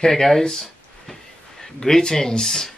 Hey guys, greetings.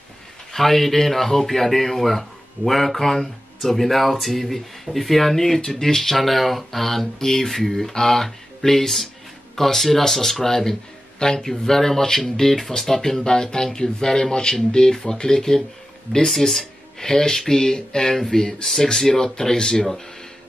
How you doing? I hope you are doing well. Welcome to Vinnel TV. If you are new to this channel and if you are, please consider subscribing. Thank you very much indeed for stopping by. Thank you very much indeed for clicking. This is HP Envy 6030.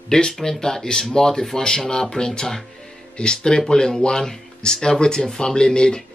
This printer is multifunctional printer. It's triple in one. It's everything family need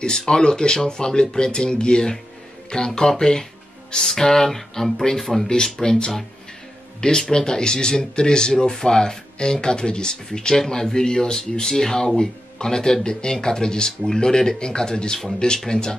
is all location family printing gear can copy scan and print from this printer. This printer is using 305 ink cartridges. If you check my videos you see how we connected the ink cartridges. We loaded the ink cartridges from this printer.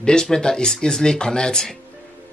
This printer is easily connected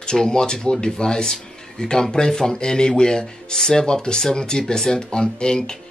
to multiple device. You can print from anywhere save up to 70% on ink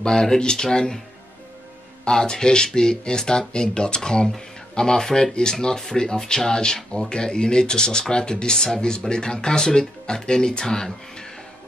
by registering at hpinstantink.com I'm afraid it's not free of charge. Okay, you need to subscribe to this service, but you can cancel it at any time.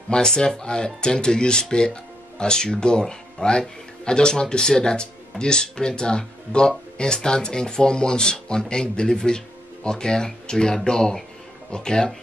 Myself, I tend to use pay as you go. Right? I just want to say that this printer got instant ink four months on ink delivery. Okay, to your door. Okay,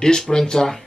this printer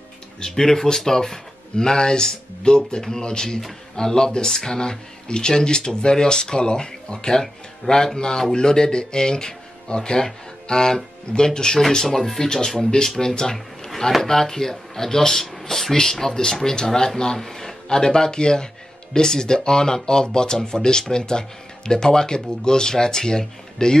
is beautiful stuff nice dope technology. I love the scanner. It changes to various color okay? Right now we loaded the ink okay? And i'm going to show you some of the features from this printer. At the back here i just switched off this printer right now. At the back here this is the on and off button for this printer. The power cable goes right here. The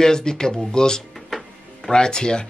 usb cable goes right here.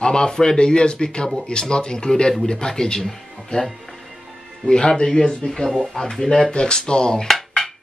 I'm afraid the usb cable is not included with the packaging okay we have the USB cable at Vinneltech store.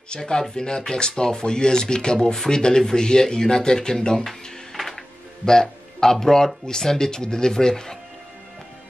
Check out Vinneltech store for USB cable free delivery here in United Kingdom. But abroad we send it with delivery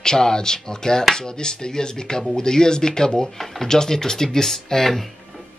charge. Okay, so this is the USB cable. With the USB cable, you just need to stick this end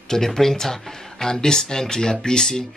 to the printer and this end to your PC.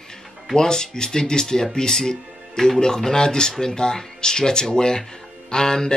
Once you stick this to your PC, it will recognize this printer straight away and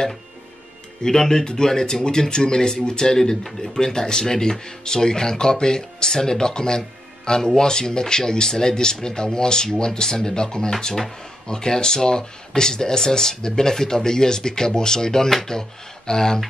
you don't need to do anything. Within two minutes it will tell you the, the printer is ready. So you can copy send the document and once you make sure you select this printer once you want to send the document to okay? So this is the essence the benefit of the usb cable. So you don't need to um,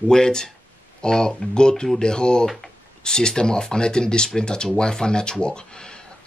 wait or go through the whole system of connecting this printer to wi-fi network.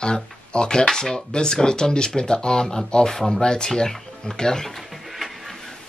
And okay? So basically turn this printer on and off from right here okay?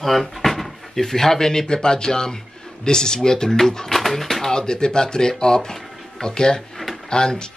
And if you have any paper jam this is where to look. Bring out the paper tray up okay? And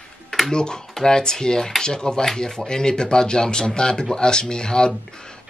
look right here. Check over here for any paper jam. Sometimes people ask me how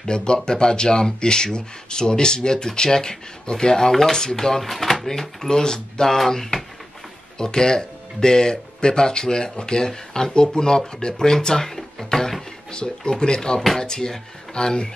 they got paper jam issue. So this is where to check okay? And once you're done bring close down okay? The paper tray okay? And open up the printer okay? So open it up right here and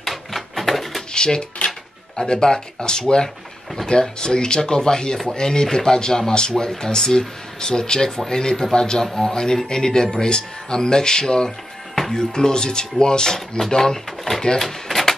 check at the back as well okay? So you check over here for any paper jam as well you can see. So check for any paper jam or any any debris and make sure you close it once you're done okay?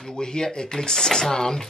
You will hear a click sound.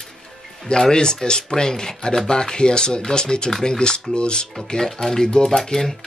There is a spring at the back here so you just need to bring this close okay? And you go back in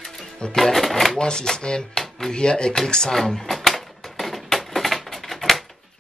okay? And once it's in you hear a click sound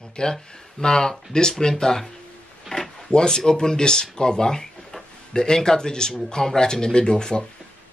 okay? Now this printer once you open this cover the ink cartridges will come right in the middle for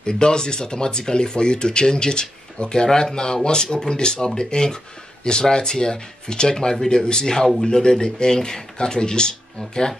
it does this automatically for you to change it. Okay right now once you open this up the ink is right here. If you check my video you see how we loaded the ink cartridges okay?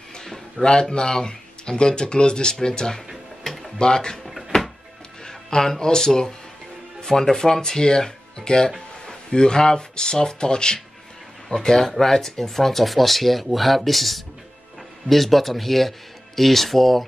Right now i'm going to close this printer back. And also from the front here okay you have soft touch okay right in front of us here. We have this is this button here is for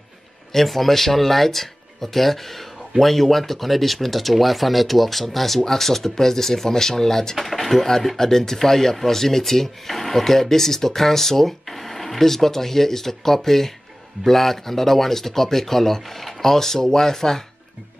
information light okay? When you want to connect this printer to Wi-Fi network sometimes you ask us to press this information light to identify your proximity okay? This is to cancel. This button here is to copy black another one is to copy color. Also Wi-Fi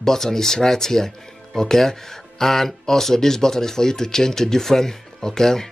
button is right here okay? And also this button is for you to change to different okay?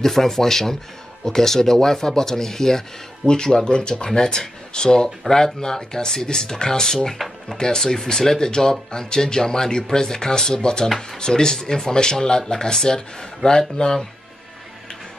Different function okay so the Wi-Fi button here which you are going to connect. So right now you can see this is the cancel. Okay so if you select a job and change your mind you press the cancel button. So this is information like, like i said. Right now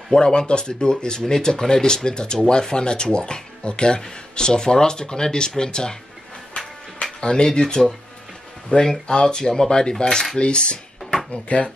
what i want us to do is we need to connect this printer to wi-fi network. Okay so for us to connect this printer i need you to bring out your mobile device please. Okay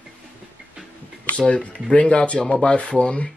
so bring out your mobile phone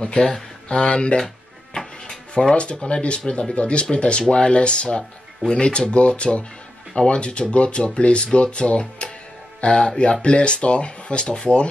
okay and uh, for us to connect this printer because this printer is wireless uh, we need to go to I want you to go to a place, go to uh, your Play Store first of all.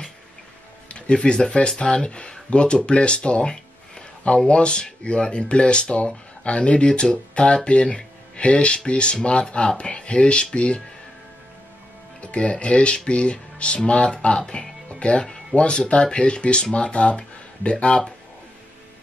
If it's the first time, go to Play Store. And once you are in Play Store, I need you to type in HP Smart App. HP, okay, HP Smart App. Okay, once you type HP Smart App, the app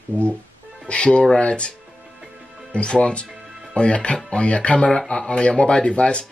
will show right in front on your on your camera uh, on your mobile device.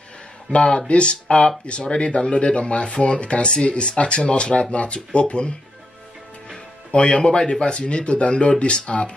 Now this app is already downloaded on my phone. You can see it's asking us right now to open. On your mobile device you need to download this app.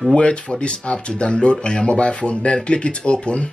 Wait for this app to download on your mobile phone then click it open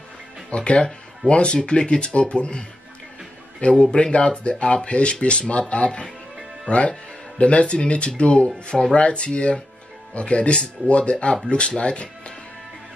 okay? Once you click it open it will bring out the app hp smart app right? The next thing you need to do from right here okay this is what the app looks like.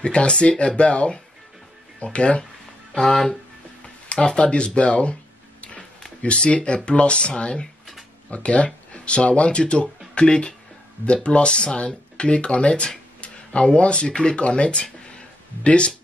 You can see a bell okay? And after this bell you see a plus sign okay? So I want you to click the plus sign click on it. And once you click on it this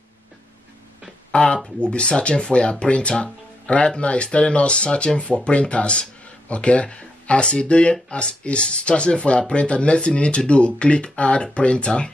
app will be searching for your printer. Right now it's telling us searching for printers okay as it doing as it's searching for your printer next thing you need to do click add printer.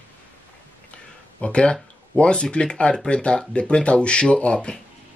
Okay? Once you click add printer the printer will show up.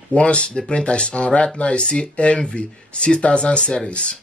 Once the printer is on right now you see envy 6000 series.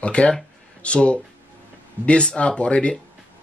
Okay? So this app already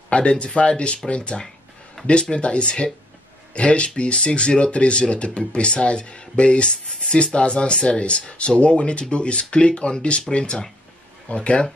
identified this printer. This printer is HP 6030 to be precise but it's 6000 series. So what we need to do is click on this printer okay?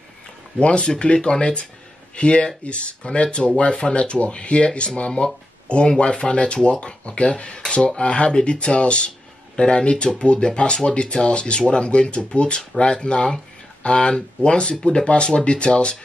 Once you click on it here is connect to Wi-Fi network. Here is my home Wi-Fi network okay? So I have the details that I need to put. The password details is what I'm going to put right now. And once you put the password details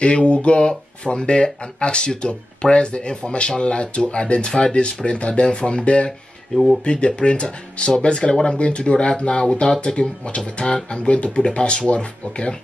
it will go from there and ask you to press the information light to identify this printer. Then from there it will pick the printer. So basically what I'm going to do right now without taking much of a time I'm going to put the password okay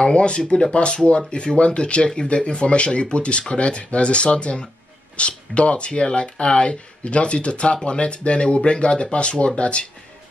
and once you put the password if you want to check if the information you put is correct there's a something dot here like i you just need to tap on it then it will bring out the password that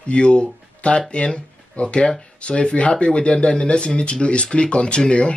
you typed in okay? So if you're happy with them then the next thing you need to do is click continue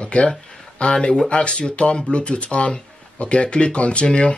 okay? And it will ask you turn bluetooth on okay? Click continue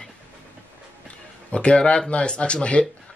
okay? Right now it's asking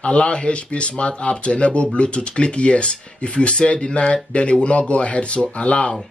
allow HP smart app to enable bluetooth. Click yes. If you say deny then it will not go ahead. So allow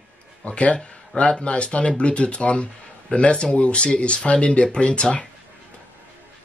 okay? Right now it's turning bluetooth on. The next thing we will see is finding the printer.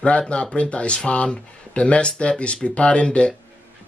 Right now printer is found. The next step is preparing the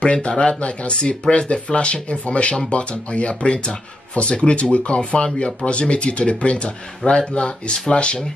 printer. Right now you can see press the flashing information button on your printer. For security we confirm your proximity to the printer. Right now it's flashing.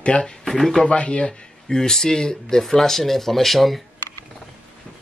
Okay? If you look over here you see the flashing information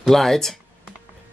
light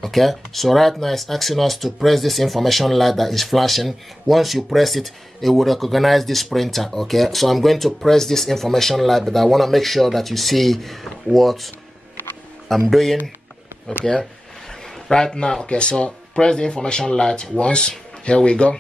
okay? So right now it's asking us to press this information light that is flashing. Once you press it it will recognize this printer. Okay? So i'm going to press this information light but i want to make sure that you see what i'm doing. Okay? Right now okay so press the information light once. Here we go.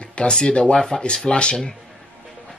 You can see the wi-fi is flashing.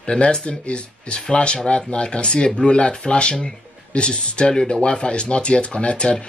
The next thing is is flashing right now. I can see a blue light flashing. This is to tell you the wi-fi is not yet connected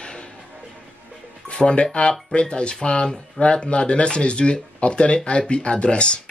from the app printer is found. Right now the next thing is doing obtaining ip address.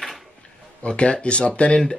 Okay it's obtaining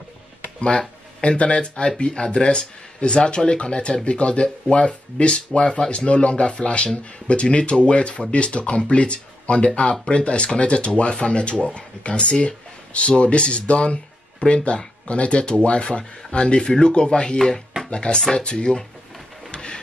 my internet ip address. Is actually connected because the wi this wi-fi is no longer flashing but you need to wait for this to complete on the app. Printer is connected to Wi-Fi network. You can see? So this is done. Printer connected to Wi-Fi. And if you look over here like I said to you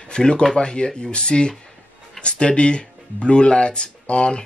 if you look over here you see steady blue light on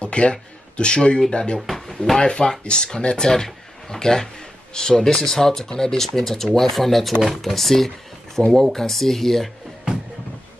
okay to show you that the Wi-Fi is connected okay? So this is how to connect this printer to Wi-Fi network. You can see from what we can see here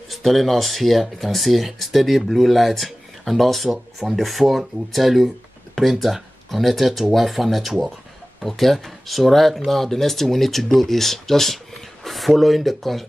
it's telling us here you can see steady blue light. And also from the phone it will tell you printer connected to Wi-Fi network okay? So right now the next thing we need to do is just following the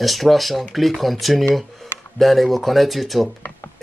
instruction click continue. Then it will connect you to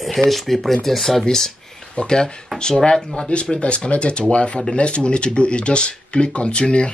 HP printing service okay? So right now this printer is connected to Wi-Fi. The next thing we need to do is just click continue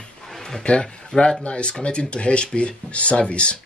okay? Right now it's connecting to HP service.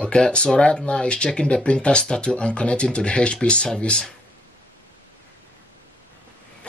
Okay so right now it's checking the printer status and connecting to the HP service.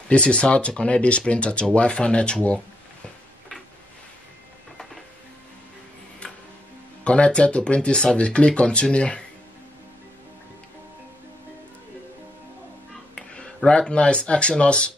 This is how to connect this printer to Wi-Fi network connected to printing service. Click continue. Right now it's asking us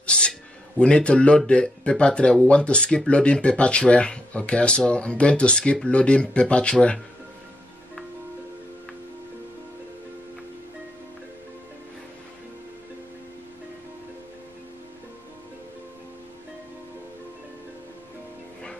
we need to load the paper tray. We want to skip loading paper tray. Okay so i'm going to skip loading paper tray.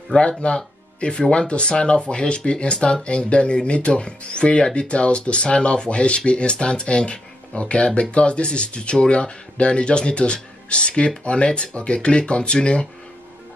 Right now if you want to sign up for HP Instant Ink then you need to fill your details to sign up for HP Instant Ink okay? Because this is tutorial then you just need to skip on it okay? Click continue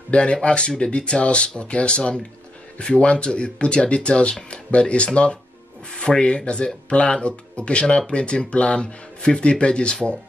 then it asks you the details okay? So I'm, if you want to you put your details but it's not free. There's a plan occasional printing plan 50 pages for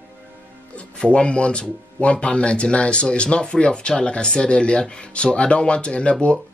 for one month one pound 99 so it's not free of charge like i said earlier. So i don't want to enable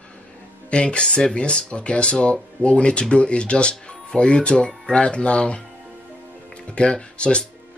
ink savings okay? So what we need to do is just for you to right now okay? So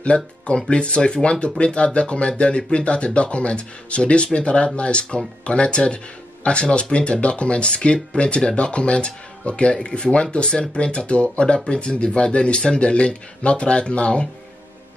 let complete. So if you want to print out document then you print out a document. So this printer right now is connected. Asking us print a document skip printing a document okay? If you want to send printer to other printing device then you send the link not right now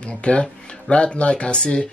okay? Right now you can see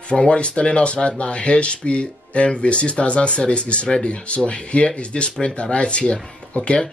from what it's telling us right now HP Envy 6000 series is ready. So here is this printer right here okay?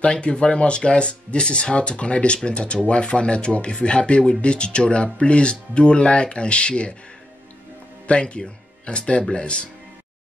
Thank you very much guys. This is how to connect this printer to Wi-Fi network. If you're happy with this tutorial please do like and share. Thank you and stay blessed